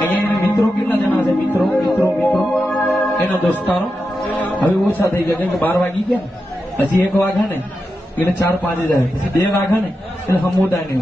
અહીંયા મિત્રો કેટલા જણા છે? મિત્રો મિત્રો મિત્રો. એના દોસ્તારો. હવે ઓછા થઈ ગયા કે બાર વાગી ગયા પછી એક વાગે ને, એટલે ચાર પાંચ જાય પછી બે વાગે ને, એટલે સમુદાય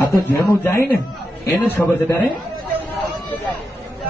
આ તો જેનું જાય ને, એને જ ખબર છે. ત્યારે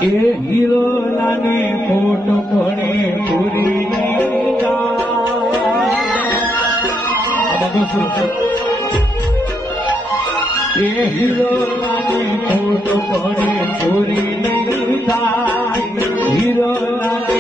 એ હીરો લાને આ બધું શું? છે? એ હીરો લાને કોટ પડે પૂરી નહીં થાય હીરો લાને